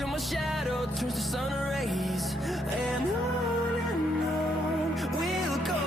till my shadow turns to sun rays. And on and on we'll go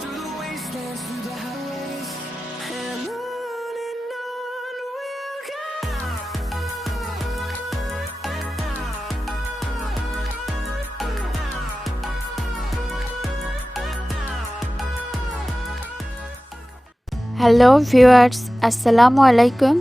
through the wastelands, through the highways, and on and on we'll hello viewers আসসালামু আলাইকুম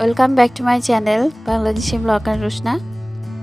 Welcome back to my channel Bangladeshi blogger Roshna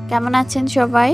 কেমন আছেন সবাই?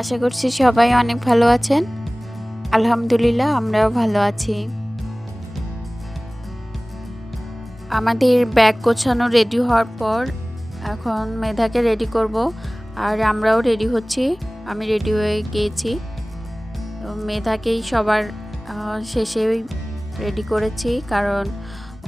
আশা করছি সবাই অনেক ভালো আছেন। আলহামদুলিল্লাহ, আমরাও ভালো আছি। আমাদের ব্যাগ গোছানো রেডি হওয়ার পর এখন মেধাকে রেডি করব। আর আমরাও রেডি হচ্ছি, আমি রেডি হয়ে গিয়েছি। মেধাকেই সবার শেষে রেডি করেছি, কারণ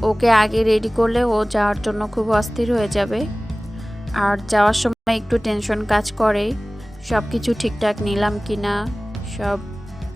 ওকে আগে রেডি করলে ও যাওয়ার জন্য খুব অস্থির হয়ে যাবে। আর যাওয়ার সময় একটু টেনশন কাজ করে সব কিছু ঠিকঠাক নিলাম কি না সব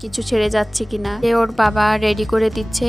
কিছু ছেড়ে যাচ্ছে কি না ওর বাবা রেডি করে দিচ্ছে,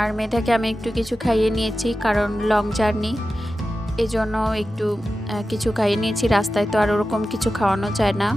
আর মেধাকে আমি একটু কিছু খাইয়ে নিয়েছি কারণ লং জার্নি এই জন্য একটু কিছু খাইয়ে নিয়েছি, রাস্তায় তো আর ওরকম কিছু খাওয়ানো যায় না।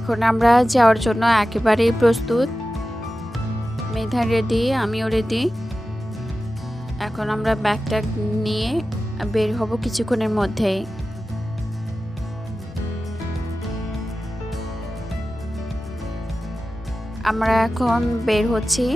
এখন আমরা যাওয়ার জন্য একেবারেই প্রস্তুত। মেধা রেডি আমিও রেডি এখন আমরা ব্যাগটা নিয়ে বের হব কিছুক্ষণের মধ্যেই। আমরা এখন বের হচ্ছি।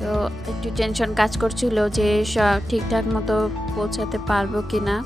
তো একটু টেনশন কাজ করছিল যে সব ঠিকঠাক মতো পৌঁছাতে পারব কি না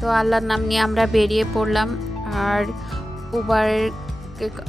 তো আল্লাহর নাম নিয়ে আমরা বেরিয়ে পড়লাম। আর উবারের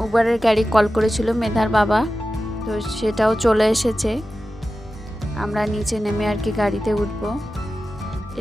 উবারের গাড়ি কল করেছিল মেধার বাবা। তো সেটাও চলে এসেছে। আমরা নিচে নেমে আর কি গাড়িতে উঠব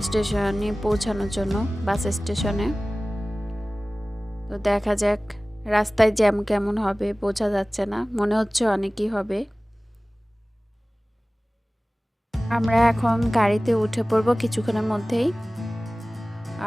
স্টেশনে পৌঁছানোর জন্য, বাস স্টেশনে। তো দেখা যাক রাস্তায় জ্যাম কেমন হবে, বোঝা যাচ্ছে না, মনে হচ্ছে অনেকই হবে। আমরা এখন গাড়িতে উঠে পড়ব কিছুক্ষণের মধ্যেই।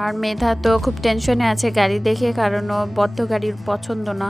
আর মেধা তো খুব টেনশনে আছে গাড়ি দেখে, কারণ ও বদ্ধ গাড়ির পছন্দ না।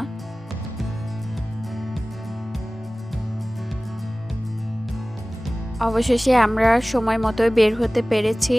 অবশেষে আমরা সময় মতো বের হতে পেরেছি।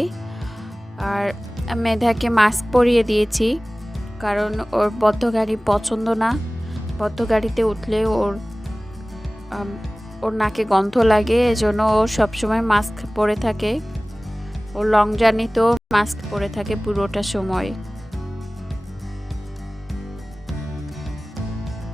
আর মেধাকে মাস্ক পরিয়ে দিয়েছি, কারণ ওর বদ্ধ গাড়ি পছন্দ না। বদ্ধ গাড়িতে উঠলে ওর ওর নাকে গন্ধ লাগে, এজন্য ও সবসময় মাস্ক পরে থাকে। ও লং জার্নিতেও মাস্ক পরে থাকে পুরোটা সময়।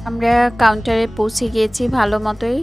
আমরা কাউন্টারে পৌঁছে গিয়েছি ভালো মতোই।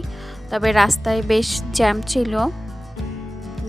তবে রাস্তায় বেশ জ্যাম ছিল।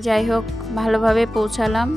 যাই হোক, ভালোভাবে পৌঁছালাম।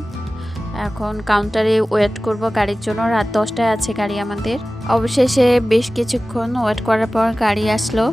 এখন কাউন্টারে ওয়েট করব গাড়ির জন্য। রাত দশটায় আছে গাড়ি আমাদের। অবশেষে বেশ কিছুক্ষণ ওয়েট করার পর গাড়ি আসলো।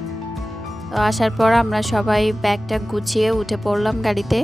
তো আসার পর আমরা সবাই ব্যাগটা গুছিয়ে উঠে পড়লাম গাড়িতে।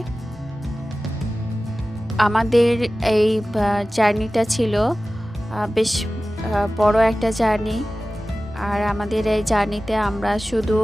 আমাদের এই জার্নিটা ছিল বেশ বড় একটা জার্নি আর আমাদের এই জার্নিতে আমরা শুধু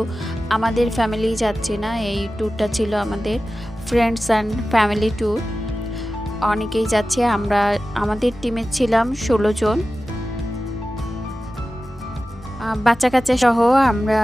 আমাদের ফ্যামিলি যাচ্ছি না, এই ট্যুরটা ছিল আমাদের ফ্রেন্ডস অ্যান্ড ফ্যামিলি ট্যুর অনেকেই যাচ্ছে, আমরা, আমাদের টিমে ছিলাম ষোলো জন। বাচ্চা কাচ্চা সহ আমরা,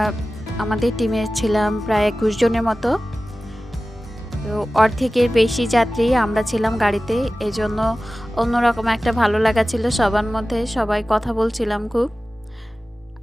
আমাদের টিমে ছিলাম প্রায় একুশ জনের মতো। তো অর্ধেকের বেশি যাত্রী আমরা ছিলাম গাড়িতে, এজন্য অন্যরকম একটা ভালো লাগা ছিল সবার মধ্যে, সবাই কথা বলছিলাম খুব।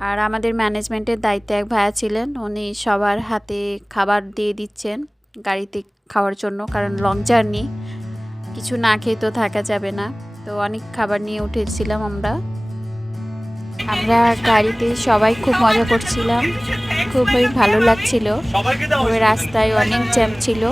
আর আমাদের ম্যানেজমেন্টের দায়িত্বে এক ভাইয়া ছিলেন উনি সবার হাতে খাবার দিয়ে দিচ্ছেন গাড়িতে খাওয়ার জন্য কারণ লং জার্নি কিছু না খেয়ে তো থাকা যাবে না। তো অনেক খাবার নিয়ে উঠেছিলাম আমরা। আমরা গাড়িতে সবাই খুব মজা করছিলাম খুবই ভালো লাগছিল। তবে রাস্তায় অনেক জ্যাম ছিল।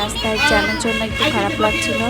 রাস্তায় জ্যামের জন্য একটু খারাপ লাগছিল।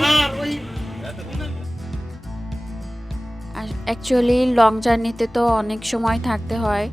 অ্যাকচুয়ালি লং জার্নিতে তো অনেক সময় থাকতে হয়।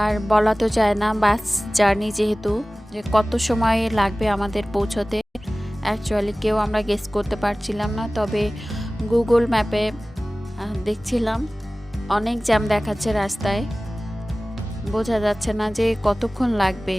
আর বলা তো যায় না বাস জার্নি যেহেতু, যে কত সময় লাগবে আমাদের পৌঁছতে। অ্যাকচুয়ালি কেউ আমরা গেস করতে পারছিলাম না, তবে গুগল ম্যাপে দেখছিলাম, অনেক জ্যাম দেখাচ্ছে রাস্তায়। বোঝা যাচ্ছে না যে কতক্ষণ লাগবে।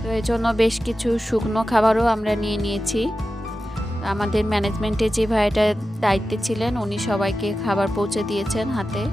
তো এই জন্য বেশ কিছু শুকনো খাবারও আমরা নিয়ে নিয়েছি। আমাদের ম্যানেজমেন্টে যে ভাইটা দায়িত্বে ছিলেন, উনি সবাইকে খাবার পৌঁছে দিয়েছেন হাতে।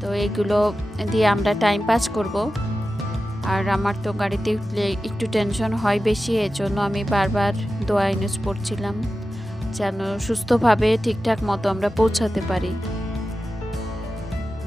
তো এগুলো দিয়ে আমরা টাইম পাস করব। আর আমার তো গাড়িতে উঠলে একটু টেনশন হয় বেশি এর জন্য আমি বারবার দোয়া ইউজ পড়ছিলাম যেন সুস্থভাবে ঠিকঠাক মতো আমরা পৌঁছাতে পারি।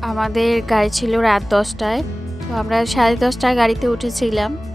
আমাদের গাড়ি ছিল রাত দশটায়, তো আমরা সাড়ে দশটায় গাড়িতে উঠেছিলাম।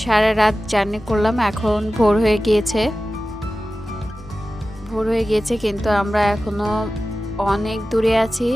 সারা রাত জার্নি করলাম, এখন ভোর হয়ে গিয়েছে। ভোর হয়ে গিয়েছে কিন্তু আমরা এখনও অনেক দূরে আছি,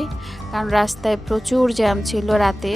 কারণ রাস্তায় প্রচুর জ্যাম ছিল রাতে।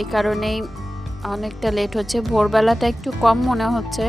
এই কারণেই অনেকটা লেট হচ্ছে। ভোরবেলাটা একটু কম মনে হচ্ছে।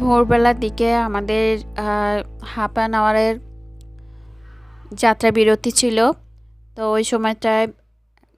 ভোরবেলার দিকে আমাদের হাফ অ্যান আওয়ারের যাত্রা বিরতি ছিল। তো ওই সময়টায়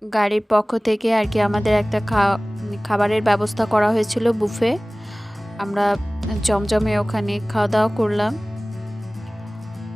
গাড়ির পক্ষ থেকে আর কি আমাদের একটা খাবারের ব্যবস্থা করা হয়েছিল বুফে। আমরা জমজমে ওখানে খাওয়া দাওয়া করলাম।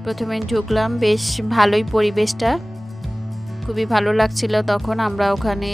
প্রথমে ঢুকলাম, বেশ ভালোই পরিবেশটা। খুবই ভালো লাগছিল তখন আমরা ওখানে,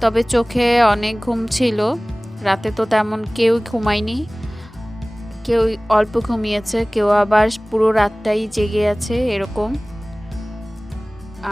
তবে চোখে অনেক ঘুম ছিল। রাতে তো তেমন কেউ ঘুমায়নি। কেউ অল্প ঘুমিয়েছে, কেউ আবার পুরো রাতটাই জেগে আছে এরকম।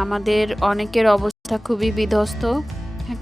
আমাদের অনেকের অবস্থা খুবই বিধ্বস্ত,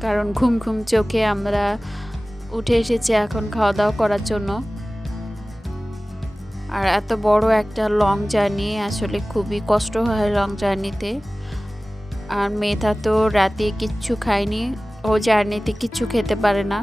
কারণ ঘুম ঘুম চোখে আমরা উঠে এসেছি এখন খাওয়া দাওয়া করার জন্য। আর এত বড় একটা লং জার্নি আসলে খুবই কষ্ট হয় লং জার্নিতে আর মেয়েটা তো রাতে কিচ্ছু খায়নি, ও জার্নিতে কিচ্ছু খেতে পারে না।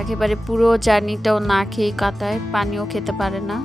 একেবারে পুরো জার্নিটাও না খেয়ে কাটায়, পানিও খেতে পারে না।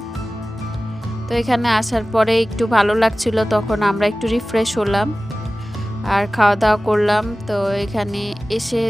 তো এখানে আসার পরে একটু ভালো লাগছিল, তখন আমরা একটু রিফ্রেশ হলাম। আর খাওয়া দাওয়া করলাম। তো এখানে এসে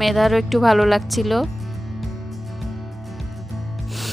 মেধারও একটু ভালো লাগছিল।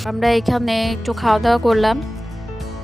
আমরা এখানে একটু খাওয়া দাওয়া করলাম।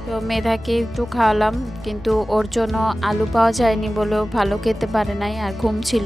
তো মেধাকে একটু খাওয়ালাম, কিন্তু ওর জন্য আলু পাওয়া যায়নি বলেও ভালো খেতে পারে নাই আর ঘুম ছিল।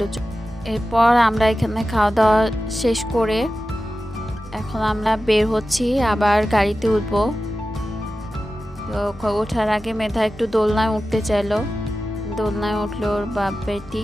এরপর আমরা এখানে খাওয়া দাওয়া শেষ করে এখন আমরা বের হচ্ছি, আবার গাড়িতে উঠবো। তো ওঠার আগে মেধা একটু দোলনায় উঠতে চাইলো। দোলনায় উঠল ওর বাপ বেটি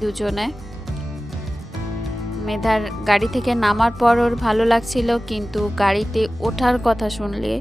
দুজনে। মেধার গাড়ি থেকে নামার পর ওর ভালো লাগছিল, কিন্তু গাড়িতে ওঠার কথা শুনলে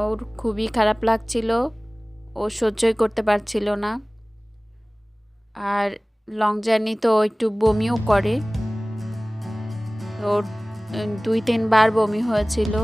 ওর খুবই খারাপ লাগছিল। ও সহ্যই করতে পারছিল না। আর লং জার্নি তো একটু বমিও করে। ওর দুই তিনবার বমি হয়েছিল।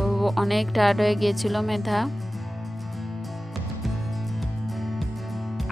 ও অনেক টায়ার্ড হয়ে গিয়েছিল মেধা।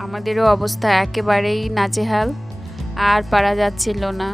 আমাদেরও অবস্থা একেবারেই নাজেহাল আর পারা যাচ্ছিল না।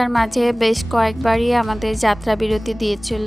রাস্তার মাঝে বেশ কয়েকবারই আমাদের যাত্রা বিরতি দিয়েছিল।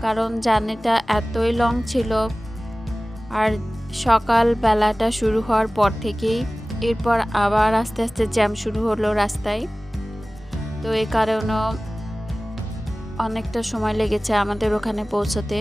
কারণ জার্নিটা এতই লং ছিল। আর সকাল বেলাটা শুরু হওয়ার পর থেকেই এরপর আবার আস্তে আস্তে জ্যাম শুরু হলো রাস্তায়। তো এ কারণেও অনেকটা সময় লেগেছে আমাদের ওখানে পৌঁছতে।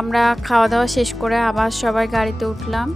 আমরা খাওয়া দাওয়া শেষ করে আবার সবাই গাড়িতে উঠলাম।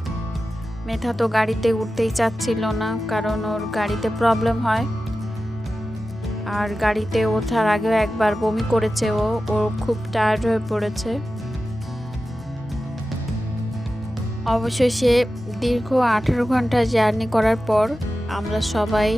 মেথা তো গাড়িতে উঠতেই চাচ্ছিল না, কারণ ওর গাড়িতে প্রবলেম হয়। আর গাড়িতে ওঠার আগেও একবার বমি করেছে ও ও খুব টায়ার্ড হয়ে পড়েছে। অবশেষে দীর্ঘ আঠেরো ঘণ্টা জার্নি করার পর আমরা সবাই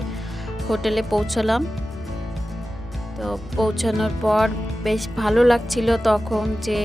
হোটেলে পৌঁছলাম। তো পৌঁছানোর পর বেশ ভালো লাগছিল তখন যে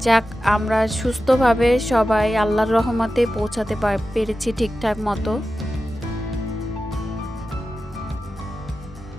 যাক, আমরা সুস্থভাবে সবাই আল্লাহর রহমতে পৌঁছাতে পার- পেরেছি ঠিকঠাক মতো।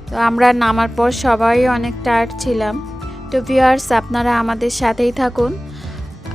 তো আমরা নামার পর সবাই অনেক টায়ার্ড ছিলাম। তো ভিউয়ার্স আপনারা আমাদের সাথেই থাকুন।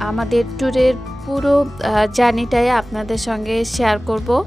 আমাদের ট্যুরের পুরো জার্নিটাই আপনাদের সঙ্গে শেয়ার করব।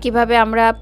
কীভাবে আমরা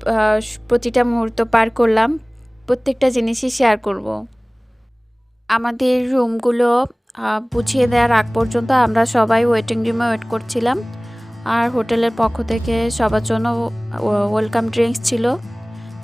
প্রতিটা মুহূর্ত পার করলাম, প্রত্যেকটা জিনিসই শেয়ার করব। আমাদের রুমগুলো বুঝিয়ে দেওয়ার আগ পর্যন্ত আমরা সবাই ওয়েটিং রুমে ওয়েট করছিলাম। আর হোটেলের পক্ষ থেকে সবার জন্য ওয়েলকাম ড্রিঙ্কস ছিল।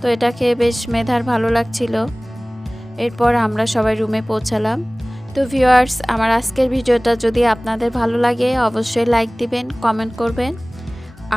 তো এটা খেয়ে বেশ মেধার ভালো লাগছিল। এরপর আমরা সবাই রুমে পৌঁছালাম। তো ভিউয়ার্স আমার আজকের ভিডিওটা যদি আপনাদের ভালো লাগে, অবশ্যই লাইক দিবেন কমেন্ট করবেন।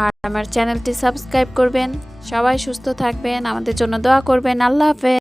আর আমার চ্যানেলটি সাবস্ক্রাইব করবেন। সবাই সুস্থ থাকবেন, আমাদের জন্য দোয়া করবেন। আল্লাহ হাফেজ।